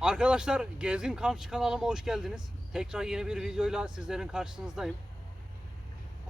Arkadaşlar Gezgin Kampçı kanalıma hoş geldiniz. Tekrar yeni bir videoyla sizlerin karşınızdayım.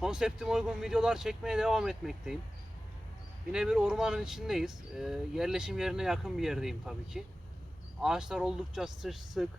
Konseptime uygun videolar çekmeye devam etmekteyim. Yine bir ormanın içindeyiz. Ee, yerleşim yerine yakın bir yerdeyim tabii ki. Ağaçlar oldukça sık.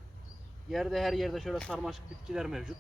Yerde her yerde şöyle sarmaşık bitkiler mevcut.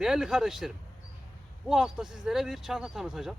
Değerli kardeşlerim, bu hafta sizlere bir çanta tanıtacağım.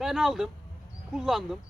Ben aldım, kullandım.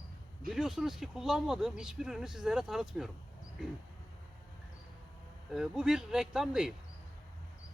Biliyorsunuz ki kullanmadığım hiçbir ürünü sizlere tanıtmıyorum. Ee, bu bir reklam değil.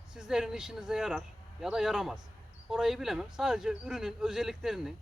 Sizlerin işinize yarar ya da yaramaz. Orayı bilemem. Sadece ürünün özelliklerini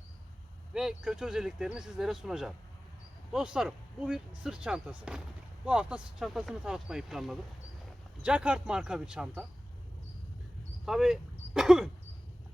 ve kötü özelliklerini sizlere sunacağım. Dostlarım bu bir sırt çantası. Bu hafta sırt çantasını tanıtmayı planladım. Jacquard marka bir çanta. Tabi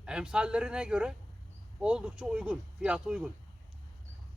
emsallerine göre oldukça uygun, fiyatı uygun.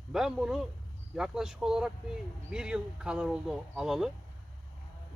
Ben bunu yaklaşık olarak bir, bir yıl kadar oldu alalı.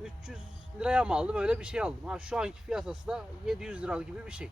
300 liraya mı aldım öyle bir şey aldım. Ha şu anki fiyatası da 700 lira gibi bir şey.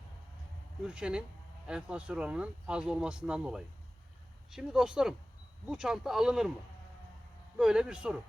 Ülkenin enflasyon oranının fazla olmasından dolayı. Şimdi dostlarım bu çanta alınır mı? Böyle bir soru.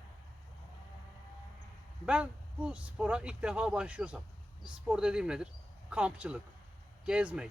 Ben bu spora ilk defa başlıyorsam, spor dediğim nedir? Kampçılık, gezmek,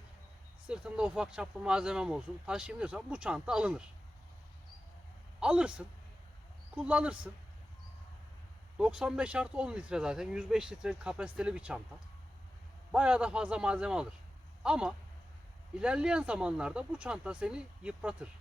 sırtımda ufak çaplı malzemem olsun, taşıyayım diyorsam bu çanta alınır. Alırsın, kullanırsın. 95 artı 10 litre zaten 105 litre kapasiteli bir çanta. Bayağı da fazla malzeme alır. Ama ilerleyen zamanlarda bu çanta seni yıpratır.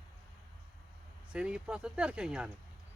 Seni yıpratır derken yani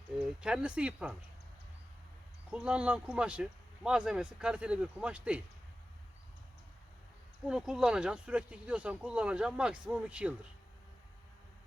e, kendisi yıpranır. Kullanılan kumaşı, malzemesi kaliteli bir kumaş değil. Bunu kullanacaksın, sürekli gidiyorsan kullanacaksın maksimum 2 yıldır.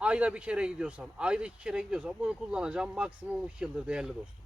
Ayda bir kere gidiyorsan, ayda iki kere gidiyorsan bunu kullanacağım maksimum 2 yıldır değerli dostum.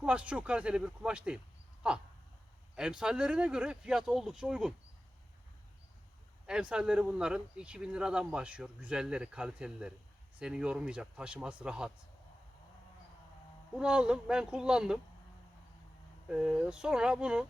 Kumaş çok kaliteli bir kumaş değil. Ha, emsallerine göre fiyat oldukça uygun. Emsalleri bunların 2000 liradan başlıyor. Güzelleri, kalitelileri. Seni yormayacak, taşıması rahat. Bunu aldım, ben kullandım. Ee, sonra bunu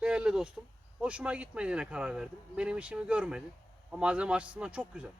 değerli dostum hoşuma gitmediğine karar verdim. Benim işimi görmedi. Ama malzeme açısından çok güzel.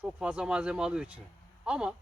Çok fazla malzeme alıyor içine. Ama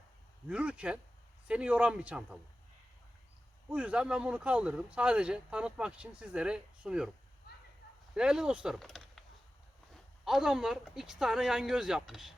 yürürken seni yoran bir çanta bu. Bu yüzden ben bunu kaldırdım. Sadece tanıtmak için sizlere sunuyorum. Değerli dostlarım. Adamlar iki tane yan göz yapmış.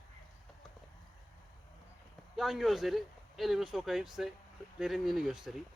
Yan gözleri elimi sokayım size derinliğini göstereyim.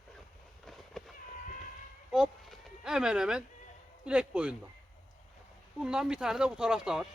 Hop hemen hemen bilek boyunda. Bundan bir tane de bu tarafta var.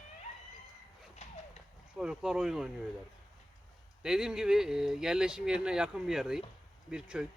Çocuklar oyun oynuyor ileride. Dediğim gibi e, yerleşim yerine yakın bir yerdeyim. Bir köy.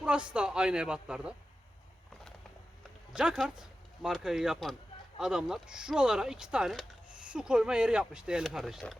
Burası da aynı ebatlarda. Jacquard markayı yapan adamlar şuralara iki tane su koyma yeri yapmış değerli kardeşler.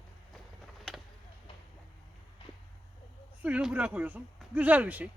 Suyunu buraya koyuyorsun. Güzel bir şey.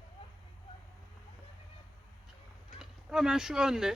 Hemen şu önde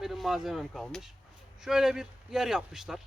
benim malzemem kalmış. Şöyle bir yer yapmışlar.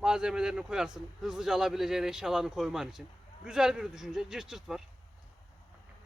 Malzemelerini koyarsın. Hızlıca alabileceğin eşyalarını koyman için. Güzel bir düşünce. Cırt cırt var.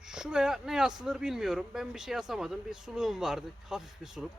Şuraya ne asılır bilmiyorum. Ben bir şey asamadım. Bir suluğum vardı. Hafif bir suluk.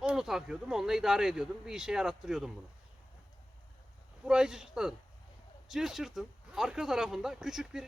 Onu takıyordum. Onunla idare ediyordum. Bir işe yarattırıyordum bunu. Burayı cırtladım. Cırt cırtın arka tarafında küçük bir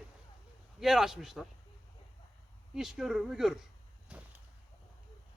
yer açmışlar. İş görür mü görür.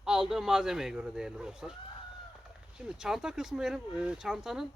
Aldığım malzemeye göre değerli dostlar. Şimdi çanta kısmı benim e, çantanın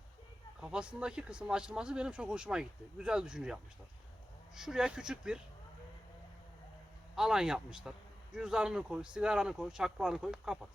kafasındaki kısmın açılması benim çok hoşuma gitti. Güzel düşünce yapmışlar. Şuraya küçük bir alan yapmışlar. Cüzdanını koy, sigaranı koy, çakmağını koy, kapat.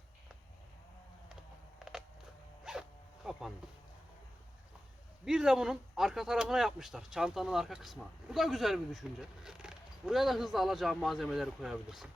Kapandı. Bir de bunun arka tarafına yapmışlar. Çantanın arka kısmına. Bu da güzel bir düşünce. Buraya da hızlı alacağım malzemeleri koyabilirsin.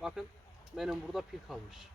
Bakın benim burada pil kalmış.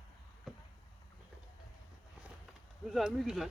Güzel mi? Güzel.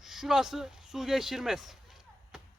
Şurası su geçirmez.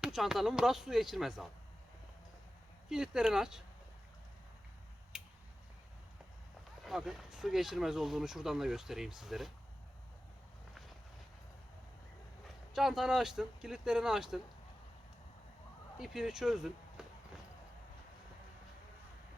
Bu çantanın burası su geçirmez abi. Kilitlerini aç. Bakın su geçirmez olduğunu şuradan da göstereyim sizlere. Çantanı açtın, kilitlerini açtın. İpini çözdün.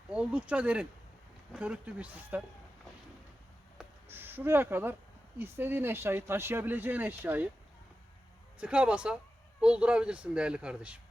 Oldukça derin. Körüklü bir sistem. Şuraya kadar istediğin eşyayı, taşıyabileceğin eşyayı tıka basa doldurabilirsin değerli kardeşim.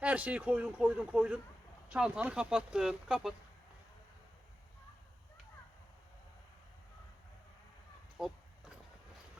Her şeyi koydun, koydun, koydun. çantanı kapattın. Kapat.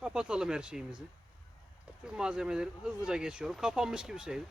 Kapatalım her şeyimizi. Tüm malzemeleri hızlıca geçiyorum. Kapanmış gibi şeydi.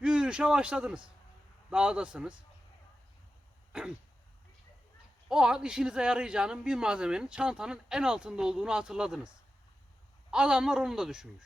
Yürüyüşe başladınız. Dağdasınız. o an işinize yarayacağının bir malzemenin çantanın en altında olduğunu hatırladınız. Adamlar onu da düşünmüş.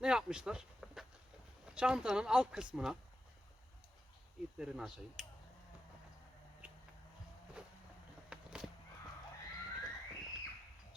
Ne yapmışlar? Çantanın alt kısmına iplerini açayım.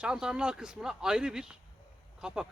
Çantanın alt kısmına ayrı bir kapak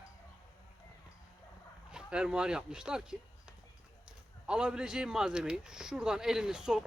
fermuar yapmışlar ki alabileceğin malzemeyi şuradan elini sok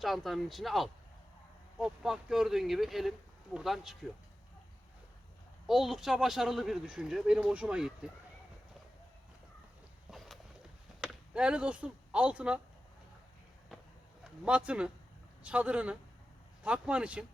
çantanın içine al. Hop bak gördüğün gibi elim buradan çıkıyor. Oldukça başarılı bir düşünce. Benim hoşuma gitti. Değerli dostum altına matını, çadırını takman için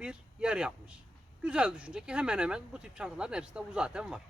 bir yer yapmış. Güzel düşünce ki hemen hemen bu tip çantaların hepsinde bu zaten var.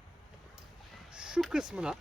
Şu kısmına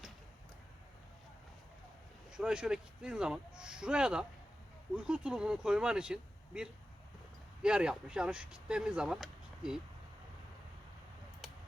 şurayı şöyle kilitlediğin zaman şuraya da uyku tulumunu koyman için bir yer yapmış. Yani şu kilitlendiği zaman kilitleyip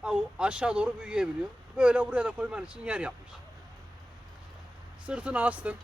ha, bu aşağı doğru büyüyebiliyor. Böyle buraya da koyman için yer yapmış. Sırtına astın.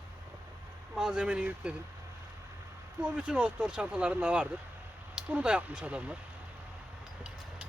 Malzemeni yükledin. Bu bütün outdoor çantalarında vardır. Bunu da yapmış adamlar.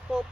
Hop.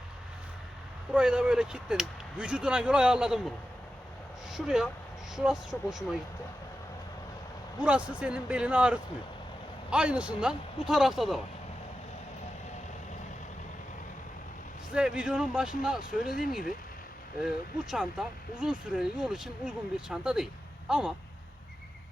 Burayı da böyle kilitledim. Vücuduna göre ayarladım bunu. Şuraya, şurası çok hoşuma gitti. Burası senin belini ağrıtmıyor. Aynısından bu tarafta da var. Size videonun başında söylediğim gibi e, bu çanta uzun süreli yol için uygun bir çanta değil. Ama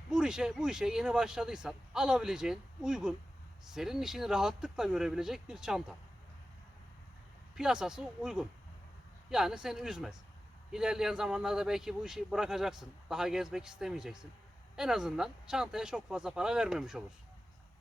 bu işe bu işe yeni başladıysan alabileceğin uygun, senin işini rahatlıkla görebilecek bir çanta. Piyasası uygun. Yani seni üzmez. İlerleyen zamanlarda belki bu işi bırakacaksın. Daha gezmek istemeyeceksin. En azından çantaya çok fazla para vermemiş olursun.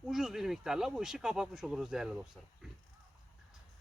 Ucuz bir miktarla bu işi kapatmış oluruz değerli dostlarım.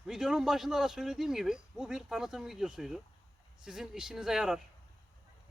Videonun başında da söylediğim gibi bu bir tanıtım videosuydu. Sizin işinize yarar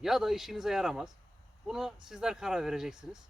ya da işinize yaramaz. Bunu sizler karar vereceksiniz.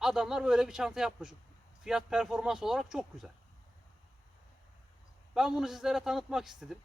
Adamlar böyle bir çanta yapmış. Fiyat performans olarak çok güzel. Ben bunu sizlere tanıtmak istedim.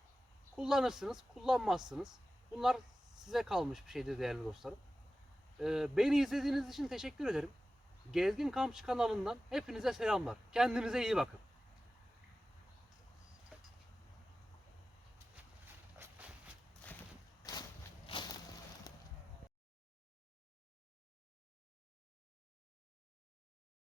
Kullanırsınız, kullanmazsınız. Bunlar size kalmış bir şeydir değerli dostlarım. Ee, beni izlediğiniz için teşekkür ederim. Gezgin Kampçı kanalından hepinize selamlar. Kendinize iyi bakın.